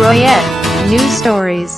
Royette News Stories.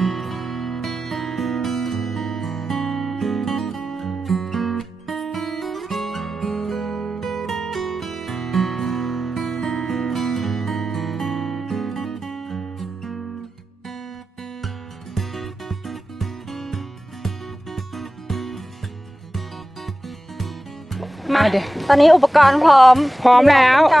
มาอะเดี๋ยวตอนนี้อุปกรณ์พร้อมพร้อมแล้วใจ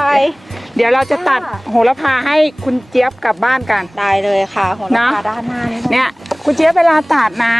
เดี๋ยวเราจะตัดค่ะโหระพาให้คุณเจี๊ยบกลับบ้านกัน ได้เลยค่ะหัวนะราคาด้านหน้านี่เนี่ย คุณเจี๊ยบเวลาตัดนะ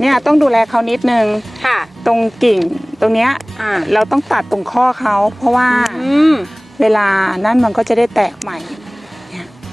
เนี่ยต้องดูแลเขานิดนึงค่ะ ตรงกิ่งตรงเนี้ยอ่าเราต้องตัดตรงข้อเขาเพราะว่าอืมเวลานั่นมันก็จะได้แตกใหม่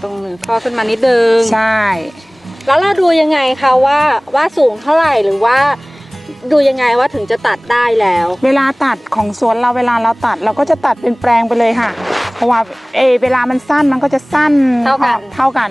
ตรงหนึ่งข้อขึ้นมานิดนึงใช่ แล้วเราดูยังไงคะว่าว่าสูงเท่าไหร่หรือว่าดูยังไงว่าถึงจะตัดได้แล้ว เวลาตัดของสวนเราเวลาเราตัด เราก็จะตัดเป็นแปลงไปเลยค่ะ เพราะว่าเออเวลามันสั้นมันก็จะสั้นเท่ากัน เท่ากัน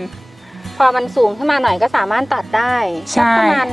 พอมันสูงขึ้นมาหน่อยก็สามารถตัดได้ใช่ประมาณ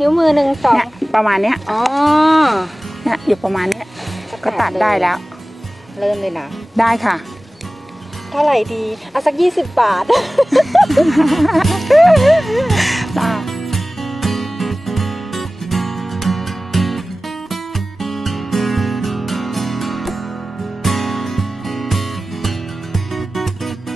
นิ้วมือหนึ่งสองเนี่ยประมาณเนี้ยอ๋อเนี่ยอยู่ประมาณเนี้ยก็ตัดได้แล้ว เริ่มเลยนะได้ค่ะเท่าไหร่ดีเอาสักยี่สิบบาท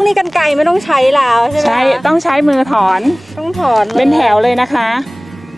กบุ้งนี่กันไกลไม่ต้องใช้แล้วใช่ไหมใช้คะต้องใช้มือถอน ต้องถอนลยเป็นแถวเลยนะคะ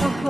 โอ้โห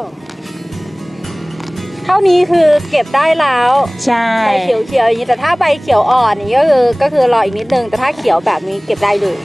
เท่านี้คือเก็บได้แล้วใช่ใบเขียวเขียวๆอย่างนี้แต่ถ้าใบเขียวอ่อนนี่ก็คือก็คือรออีกนิดนึงแต่ถ้าเขียวแบบนี้เก็บได้เลย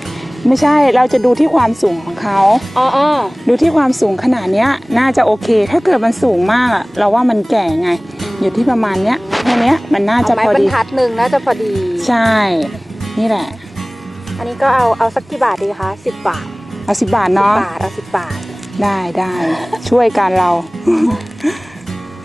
ไม่ใช่เราจะดูที่ความสูงของเขาอ๋ออ๋อดูที่ความสูงขนาดเนี้ย น่าจะโอเค ถ้าเกิดมันสูงมากอะเราว่ามันแก่ไง อยู่ที่ประมาณเนี้ยแค่เนี้ยมันน่าเอาจะไม้พอบรรดีทัดหนึ่งน่าจะพอดี ใช่ นี่แหละ อันนี้ก็เอาเอาสักกี่บาทดีคะสิบบาทเอาสิบบาทสิบเนาะบาทเอาสิบบาท ได้ได้ช่วยกันเรา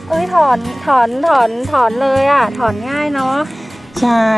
เอ้ยถอนถอนถอนถอนเลยอะ ถอนง่ายเนาะใช่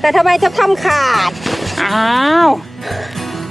แต่ทำไมจะทำขาด อ้าว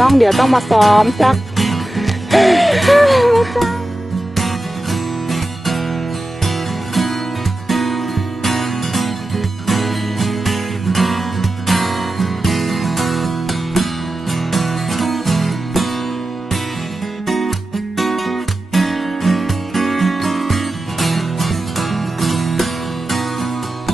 ต้องเดี๋ยวต้องมาซ้อมสัก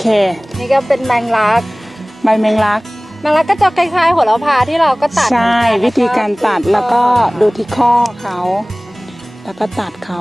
เค นี่ก็เป็นแมงลัก ใบแมงลัก แมงลักก็จะคล้ายๆหัวละพาที่เราก็ตัดใช่เหมือนนวิธีการตัดแล้วก็ดูดูที่ข้อเขา แล้วก็ตัดเขา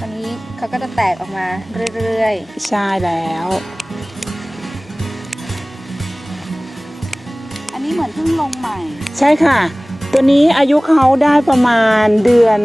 อันนี้เขาก็จะแตกออกมาเรื่อยใช่แล้วๆอันนี้เหมือนเพิ่งลงใหม่ ใช่ค่ะ ตัวนี้อายุเขาได้ประมาณเดือน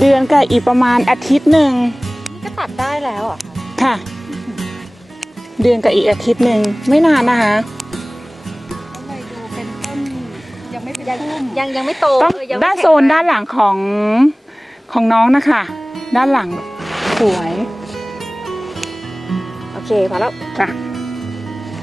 เดือนกับอีกประมาณอาทิตย์หนึ่งนี่ก็ตัดได้แล้วอะค่ะ เดือนกับอีกอาทิตย์หนึ่งไม่นานนะคะก็เลยดูเป็นต้นยังไม่เป็นพุ่มยังยังไม่โตต้องเยังไม่ด้านแข็งโซนด้านหลังของของน้องนะคะ ด้านหลังสวยโอเคพอแล้วค่ะ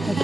โอเค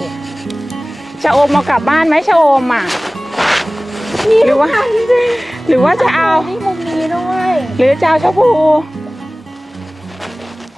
จะโอมเอากลับบ้านไหมชะโอมอะหรือว่า หรือว่าจะเอา นี่มุมนี้ด้วยหรือจะเอาชะพู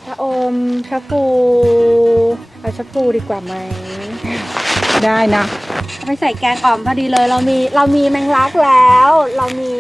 ชะอมชะพู เอาชะพูดีกว่าไหม ได้นะ เอาไปใส่แกงอ่อมพอดีเลย เรามีเรามีแมงลักแล้ว เรามี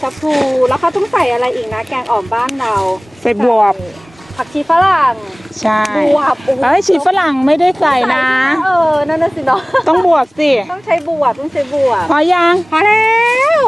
ชะพูแล้วเขาต้องใส่อะไรอีกนะ แกงอ่อมบ้านเราใส่บวบ ผักชีฝรั่งใช่บวบโอ้โหเอ้ยฉีดฝรั่งไม่ได้ใส่นะ เออนั่นน่ะสิเนาะต้องบวบสิ ต้องใช้บวบต้องใช้บวบพอยังพอแล้ว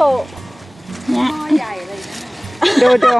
เนี่ย หม้อใหญ่เลยดูดู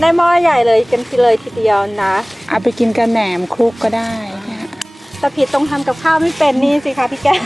ได้หม้อใหญ่เลยกันทีเลยทีเดียวนะเอาไปกินกับแหนมคลุกก็ได้เนี่ยแต่ผิดตรงทำกับข้าวไม่เป็นนี่สิคะพี่แก้ว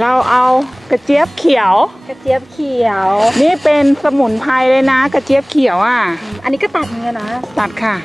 เเราเอากระเจี๊ยบเขียว กระเจี๊ยบเขียว นี่เป็นสมุนไพรเลยนะ กระเจี๊ยบเขียวอะ อันนี้ก็ตัดเนื้อนะ ตัดค่ะ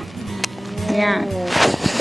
เนี่ย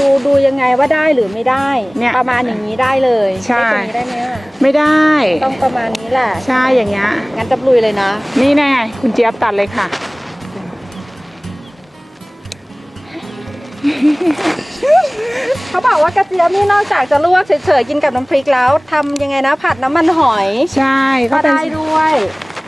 ดูดูยังไงว่าได้หรือไม่ได้เนี่ยประมาณอย่างนี้ได้เลยใช่ได้ตรงนี้ได้ไหมอะไม่ได้ ต้องประมาณนี้แหละใช่อย่างเงี้ยงั้นจะลุยเลยนะ นี่แน่คุณเจี๊ยบตัดเลยค่ะ เขาบอกว่ากระเจี๊ยบนี่นอกจากจะลวกเฉยๆกินกับน้ำพริกแล้วทำยังไงนะผัดน้ำมันหอยใช่ก็ก็เป็นได้ด้วย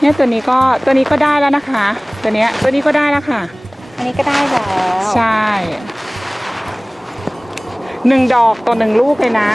เนี่ยตัวนี้ก็ตัวนี้ก็ได้แล้วนะคะ ตัวเนี้ยตัวนี้ก็ได้แล้วค่ะ อันนี้ก็ได้แล้วใช่ หนึ่งดอกต่อหนึ่งลูกเลยนะ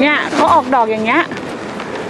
เนี่ยเขาออกดอกอย่างเงี้ย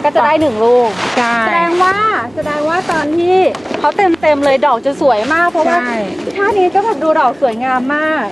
ก็จะได้หนึ่งลูก ใช่ แสดงว่าแสดงว่าตอนที่เขาเต็มเต็มๆเลยดอกจะสวยมาก เพราะว่าใช่ ท่านี้ก็แบบดูดอกสวยงามมาก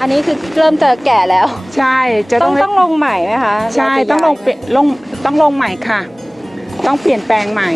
อันนี้คือเริ่มจะแก่แล้ว ใช่ จะต้ต้อองงต้องลงใหม่ไหมคะใช่เราจะต้องลงย้ายเปลี่ยนลงต้องลงใหม่ค่ะ ต้องเปลี่ยนแปลงใหม่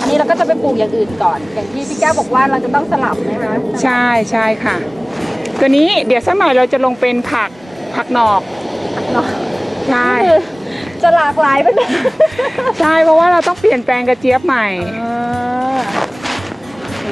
อันนี้เราก็จะไปปลูกอย่างอื่นก่อน อย่างที่พี่แก้วบอกว่าเราจะต้องสลับนะคะใช่ใช่ค่ะ ตัวนี้เดี๋ยวสักหน่อยเราจะลงเป็นผักผักหนอกเนาะใช่คือจะหลากหลายไปเลยใช่เพราะว่าเราต้องเปลี่ยนแปลงกระเจี๊ยบใหม่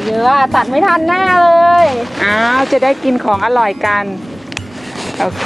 เยอะอะตัดไม่ทันแน่เลย อ้าวจะได้กินของอร่อยกัน โอเค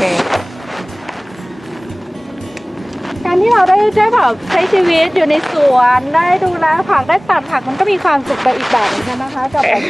การที่เราได้ได้แบบใช้ชีวิตอยู่ในสวนได้ดูแลผักได้ตัดผักมันก็มีความสุขไปอีกแบบหนึงนะคะกับแบบ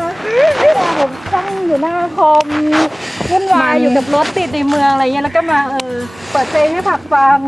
นะไม่ได้ผมต้องอยู่หน้าคอมวุ่นวายมันอยู่กับรถติดในเมืองอะไรเงี้ยแล้วก็มาเออเปิดเพลงให้ผักฟัง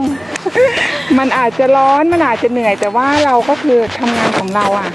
มันอาจจะร้อนมันอาจจะเหนื่อยแต่ว่าเราก็คือทำงานของเราอะ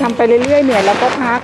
ทำไปเรื่อยๆเหนื่อยแล้วก็พัก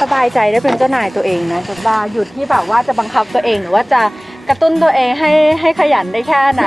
สบายใจได้เป็นเจ้านายตัวเองนะจะว่าหยุดที่แบบว่าจะบังคับตัวเองหรือว่าจะ กระตุ้นตัวเองให้ให้ขยันได้แค่ไหน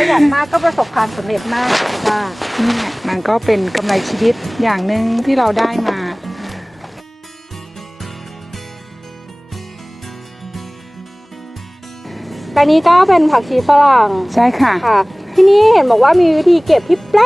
ขยันมากก็ประสบความสำเร็จมากว่านี่แหละมันก็เป็นกำไรชีวิตอย่างหนึ่งที่เราได้มาแต่นี้ก็เป็นผักชีฝรั่งใช่ค่ะค่ะ ที่นี่เห็นบอกว่ามีวิธีเก็บที่แปล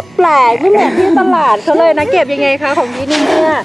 กแปลกไม่เหมือนที่ตลาดเขาเลยนะเก็บยังไงคะของที่นี่เนี่ย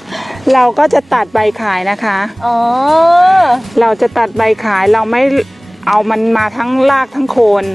เราก็จะตัดใบขายนะคะ อ๋อ เราจะตัดใบขายเราไม่ เอามันมาทั้งรากทั้งโคน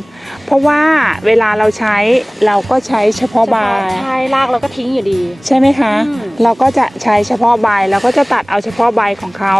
เพราะว่าเวลาเราใช้เราก็ใช้เฉพาะใบใช่รากเราก็ทิ้งอยู่ดี ใช่ไหมคะอืมเราก็จะใช้เฉพาะใบเราก็จะตัดเอาเฉพาะใบของเขา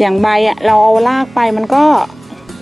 อย่างใบอะเราเอารากไปมันก็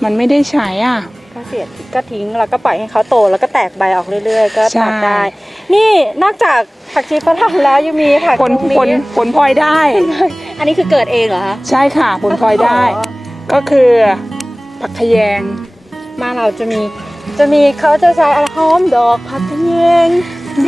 มันไม่ได้ใช้อะก็เสียก็ทิ้งแล้วก็ปล่อยให้เขาโตแล้วก็แตกใบออกเรื่อย ๆ ก็ใช่ตัดได้ นี่นอกจากผักชีฝรั่งแล้วยังมีผักผลตรงผลนี้ผลพลอยได้ อันนี้คือเกิดเองเหรอคะใช่ค่ะผลพลอยได้อ๋อก็คือ ผักขยงมานเราจะมี จะมีเขาจะใช้อะไรหอมดอกผักกระเยง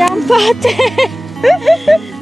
ยำปลาเจ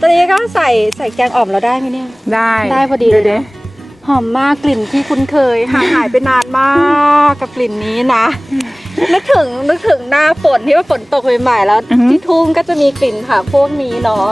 ตอนนี้ก็ใส่ใส่แกงอ่อมเราได้ไหมเนี่ย ได้ได้พอดีเลยเดี๋ยวหอมมากกลิ่นที่คุ้นเคยห่างหายไปนานมากกับกลิ่นนี้นะนึกถึงนึกถึงหน้าฝนที่ว่าฝนตกใหม่ๆแล้วที่ทุ่งก็จะมีกลิ่นผักพวกนี้เนาะ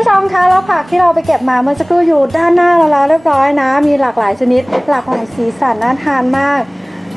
ผู้ชมคะแล้วผักที่เราไปเก็บมาเมื่อสักครู่อยู่ด้านหน้าเราแล้วเรียบร้อยนะ มีหลากหลายชนิด หลากหลายสีสันน่าทานมาก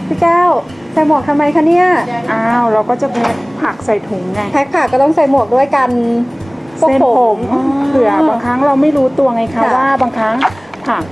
พี่แก้วใส่หมวกทำไมคะเนี่ยอ้าวเราก็จะแพ็คผักใส่ถุงไงแพ็คผักก็ต้องใส่หมวกด้วยกันพวกเส้นผมอ๋อเผื่อบางครั้งเราไม่รู้ตัวไงคะค่ะว่าบางครั้งผัก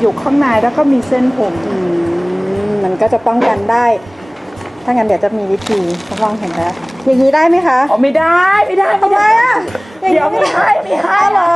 อยู่ข้างในแล้วก็มีเส้นผมอืมมันก็จะป้องกันได้ ถ้างั้นเดี๋ยวจะมีวิธีเขามองเห็นแล้ว อย่างนี้ได้ไหมคะอ๋อไม่ได้ไม่ได้ไม่ได้อะเดี๋ยวไม่ให้ไม่ให้เอาเหรอ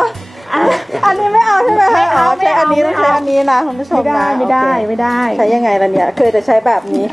อะ อันนี้ไม่เอาใช่ไหมคะไม่เอาใช้อันนี้ไม่ต้องเอา ใช้อันนี้นะคุณผู้ชมไม่ได้นะไม่ได้โอเคไม่ได้ใช้ยังไงล่ะเนี่ยเคยแต่ใช้แบบนี้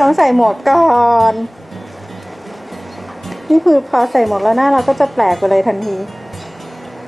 ต้องใส่หมวกก่อน นี่คือพอใส่หมวกแล้วหน้าเราก็จะแปลกไปเลยทันที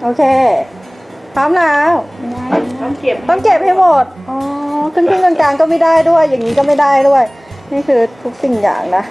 โอเค พร้อมแล้ว ต้องเก็บต้องเก็บให้หมด อ๋อครึ่งครึ่งๆกลางๆก็ไม่ได้ด้วย อย่างนี้ก็ไม่ได้ด้วย นี่คือทุกสิ่งอย่างนะ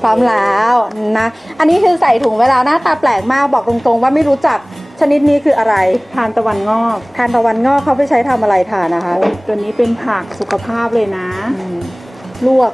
พร้อมแล้วนะ อันนี้คือใส่ถุงเวลาหน้าตาแปลกมากบอกตรงๆ ว่าไม่รู้จักชนิดนี้คืออะไร ทานตะวันงอก ทานตะวันงอกเขาไปใช้ทำอะไรทานนะคะ ตัวนี้เป็นผักสุขภาพเลยนะอืมลวก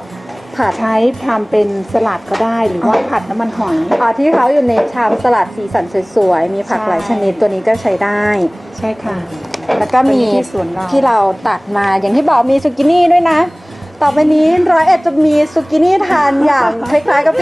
ผัดใช้ทำเป็นสลัดก็ได้หรือว่าผัดน้ำมันหอย อ๋อที่เขาอยู่ในชามสลัดสีสันสวยๆ มีผักใช่หลายชนิดตัวนี้ก็ใช้ได้ ใช่ค่ะ แล้วก็มีตัวนี้ที่สวนเราที่เราตัดมาอย่างที่บอกมีซุกินี่ด้วยนะ ต่อไปนี้ร้อยเอ็ดจะมีซุกินี่ทานอย่างคล้ายๆกับ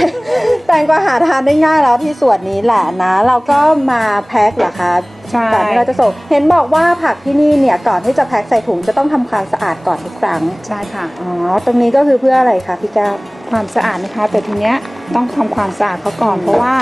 แตงกวาหาทานได้ง่ายแล้วที่สวนนี้แหละนะ เราก็มาแพ็คเหรอคะใช่ก่อนที่เราจะส่งเห็นบอกว่าผักที่นี่เนี่ยก่อนที่จะแพ็คใส่ถุงจะต้องทำความสะอาดก่อนทุกครั้งใช่ค่ะอ๋อตรงนี้ก็คือเพื่ออะไรคะพี่แก้วความสะอาดนะคะ แต่ทีเนี้ยต้องทำความสะอาดเขาก่อนเพราะว่า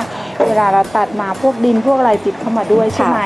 เวลาเราตัดมาพวกดินพวกอะไรติดเข้ามาด้วยใช่ไหม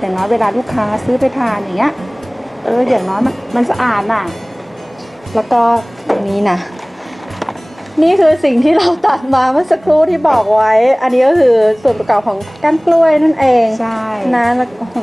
อย่างน้อยเวลาลูกค้าซื้อไปทานอย่างเงี้ย เอออย่างน้อยมันมันสะอาดน่ะ แล้วก็ตรงนี้นะนี่คือสิ่งที่เราตัดมาเมื่อสักครู่ที่บอกไว้ อันนี้ก็คือส่วนประกอบของก้านกล้วยนั่นเองใช่นะแล้วโอ้โห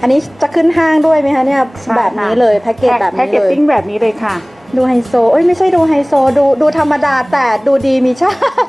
อันนี้จะขึ้นห้างด้วยไหมคะเนี่ยใช่แบบนี้เลยแพ็กเกจแบบแพ็กนี้เกจเลยติ้งแบบนี้เลยค่ะ ดูไฮโซเอ้ยไม่ใช่ดูไฮโซดูดูธรรมดาแต่ดูดีมีชาติ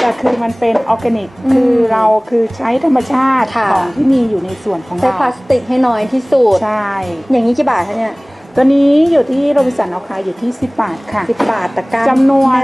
แต่คือมันเป็นออร์แกนิกอืมคือเราคือใช้ธรรมชาติค่ะของที่มีอยู่ในส่วนของใช้เราพลาสติกให้น้อยที่สุด ใช่ อย่างนี้กี่บาทคะเนี่ยตัวนี้อยู่ที่โรบินสันเอาคายอยู่ที่ 10 บาทค่ะสิบบาทแต่ก้านจำนวน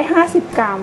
150 กรัม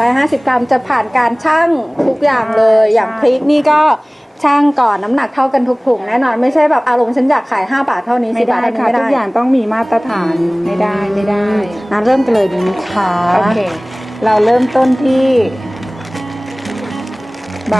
ร้อยห้าสิบกรัมจะผ่านการชั่งทุกอย่างเลยใช่อย่างพริกนี่ก็ช่างก่อนน้ำหนักเท่ากันทุกถุงแน่นอนไม่ใช่แบบอารมณ์ฉันอยากขาย 5 บาทเท่านี้ไม่10บาได้ทเท่านี้ค่ะไม่ทุได้กอย่างต้องมีมาตรฐานไม่ได้ไม่ได้น้ำเริ่มกันเลยดีไหมคะโอเค เราเริ่มต้นที่ ใบ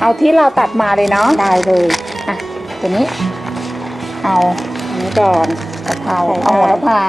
เอาที่เราตัดมาเลยเนาะได้เลยอะตัวนี้ เอาอันนี้ก่อนกะเพราใส่เอาโหระพา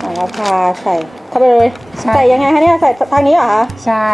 ของเราพาใส่เข้าไปเลยใช่ใส่ยังไงคะเนี่ยใส่ทางนี้เหรอคะใช่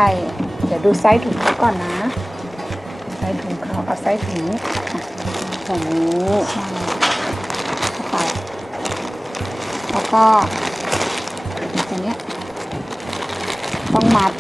เดี๋ยวดูไซส์ถุงเขาก่อนนะไซส์ถุงเขาเอาไซส์ถุงนี้อะอย่างนี้ใช่เข้าไปแล้วก็อย่างเนี้ย ต้องมัด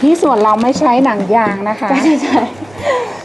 ที่ส่วนเราไม่ใช้หนังยางนะคะ ใช่ใช่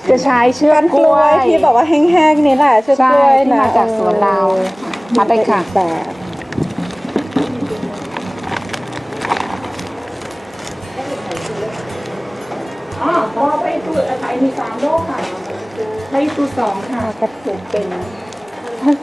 จะใช้เชือกกันกกล้ล้ววยยที่บอกว่าแห้งๆนี่แหละเชือกใช่กล้วยที่นะมาจากสวนเราออมัดเลยค่ะแบบอ๋อพอไปตูดไทยมีสามโรคค่ะไปตูดสองค่ะกระตุกเป็น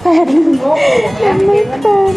แฟนโรคอื่นยังไม่เป็น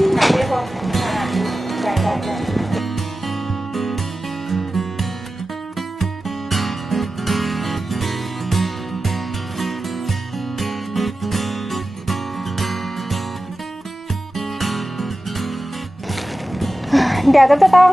เดี๋ยวจะจะต้อง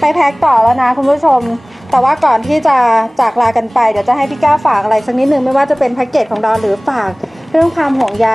ไปแพ็คต่อแล้วนะคุณผู้ชม แต่ว่าก่อนที่จะจากลากันไปเดี๋ยวจะให้พี่ก้าวฝากอะไรสักนิดนึงไม่ว่าจะเป็นแพ็กเกจของเราหรือฝากเรื่องความห่วงใย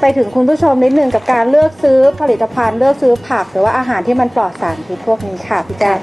ไปถึงคุณผู้ชมนิดนึงกับการเลือกซื้อผลิตภัณฑ์เลือกซื้อผัก หรือว่าอาหารที่มันปลอดสารพิษพวกนี้ค่ะพี่ก้าว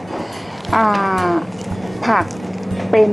ผักเป็น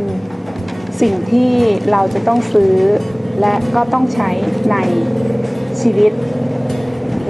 สิ่งที่เราจะต้องซื้อ และก็ต้องใช้ในชีวิต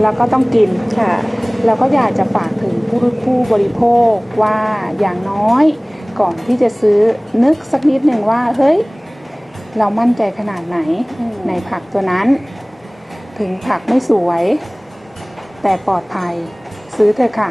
แล้วก็ต้องกินค่ะ แล้วก็อยากจะฝากถึง ผู้ผู้บริโภคว่าอย่างน้อยก่อนที่จะซื้อนึกสักนิดหนึ่งว่า เฮ้ย เรามั่นใจขนาดไหนอืมในผักตัวนั้น ถึงผักไม่สวย แต่ปลอดภัยซื้อเถอะค่ะ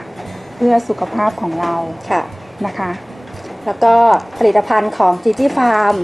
เพื่อสุขภาพของเราค่ะนะคะ แล้วก็ผลิตภัณฑ์ของ g ีจี้ฟาร์ม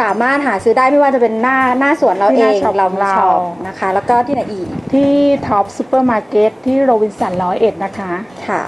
สามารถหาซื้อได้ไม่ว่าจะเป็นหน้าหน้าสวนเราที่เอหน้างช็อปเราของมีเรา ช็อปนะคะ แล้วก็ที่ไหนอีกที่ท็อปซูเปอร์มาร์เก็ตที่โรบินสันร้อยเอ็ดนะคะ ค่ะ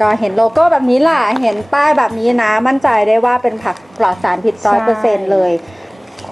ก็เห็นโลโก้แบบนี้ล่ะ เห็นป้ายแบบนี้นะ มั่นใจได้ว่าเป็นผักปลอดสารพิษใช่ร้อยเปอร์เซ็นต์เลย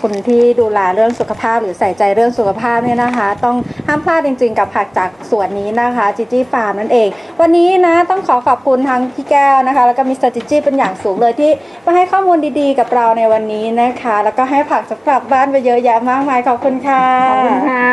คุณที่ดูแลเรื่องสุขภาพหรือใส่ใจเรื่องสุขภาพเนี่ยนะคะ ต้องห้ามพลาดจริง ๆ กับผักจากสวนนี้นะคะจิจี้ฟาร์มนั่นเอง วันนี้นะต้องขอขอบคุณทั้งพี่แก้วนะคะ แล้วก็มิสเตอร์จิจี้เป็นอย่างสูงเลยที่มาให้ข้อมูลดีๆ กับเราในวันนี้นะคะ แล้วก็ให้ผักจะกลับบ้านไปเยอะแยะมากมายขอบคุณค่ะขอบคุณค่ะ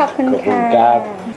ขอบคุณขอบคุค่ะณครับ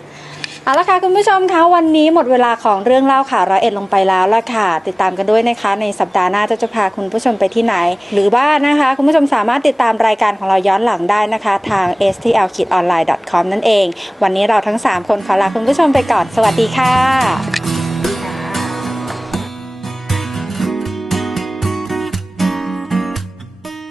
เอาละค่ะคุณผู้ชมคะวันนี้หมดเวลาของเรื่องเล่าข่าวร้อยเอ็ดลงไปแล้วละค่ะ ติดตามกันด้วยนะคะ ในสัปดาห์หน้าจะจะพาคุณผู้ชมไปที่ไหน หรือว่านะคะ คุณผู้ชมสามารถติดตามรายการของเราย้อนหลังได้นะคะ ทาง stlkidonline.com นั่นเอง วันนี้เราทั้ง 3 คนขอลาคุณผู้ชมไปก่อนสวัสดีค่ะ